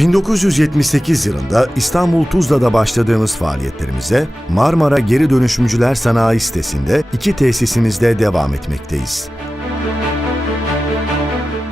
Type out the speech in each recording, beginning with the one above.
1978 yılında İstanbul Tuzla'da başladığımız faaliyetlerimize Marmara Geri Dönüşümcüler Sanayi sitesinde iki tesisimizde devam etmekteyiz.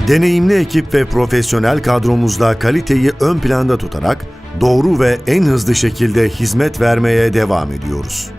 Deneyimli ekip ve profesyonel kadromuzla kaliteyi ön planda tutarak doğru ve en hızlı şekilde hizmet vermeye devam ediyoruz.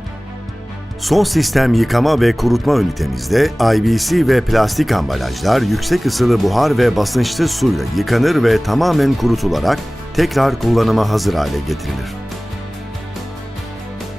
Son sistem yıkama ve kurutma ünitemizde IBC ve plastik ambalajlar yüksek ısılı buhar ve basınçlı suyla yıkanır ve tamamen kurutularak tekrar kullanıma hazır hale getirilir.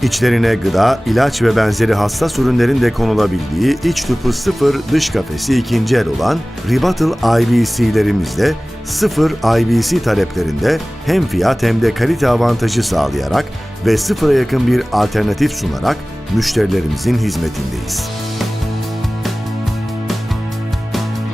İçlerine gıda, ilaç ve benzeri hassas ürünlerin de konulabildiği iç tüpü sıfır dış kafesi ikinci el olan Rebuttal IBC'lerimizde sıfır IBC taleplerinde hem fiyat hem de kalite avantajı sağlayarak ve sıfıra yakın bir alternatif sunarak müşterilerimizin hizmetindeyiz.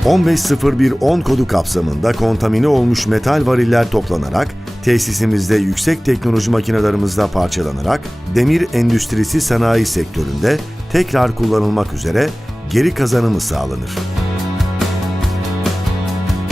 150110 kodu kapsamında kontamine olmuş metal variller toplanarak tesisimizde yüksek teknoloji makinelerimizde parçalanarak demir endüstrisi sanayi sektöründe tekrar kullanılmak üzere geri kazanımı sağlanır.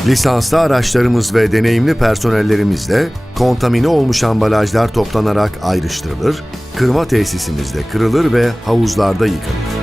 Lisanslı araçlarımız ve deneyimli personellerimizle kontamine olmuş ambalajlar toplanarak ayrıştırılır, kırma tesisimizde kırılır ve havuzlarda yıkanır.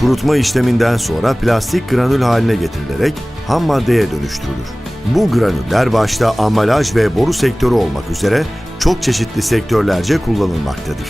Kurutma işleminden sonra plastik granül haline getirilerek ham maddeye dönüştürülür. Bu granüller başta ambalaj ve boru sektörü olmak üzere çok çeşitli sektörlerce kullanılmaktadır.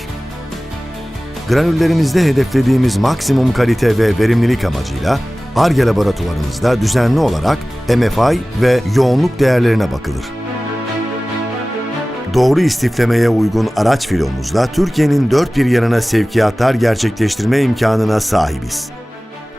Granüllerimizde hedeflediğimiz maksimum kalite ve verimlilik amacıyla ARGE laboratuvarımızda düzenli olarak MFI ve yoğunluk değerlerine bakılır. Doğru istiflemeye uygun araç filomuzla Türkiye'nin dört bir yanına sevkiyatlar gerçekleştirme imkanına sahibiz.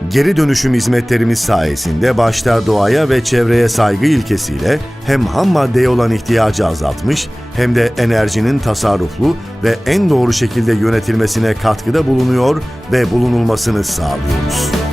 Geri dönüşüm hizmetlerimiz sayesinde başta doğaya ve çevreye saygı ilkesiyle hem ham maddeye olan ihtiyacı azaltmış hem de enerjinin tasarruflu ve en doğru şekilde yönetilmesine katkıda bulunuyor ve bulunulmasını sağlıyoruz.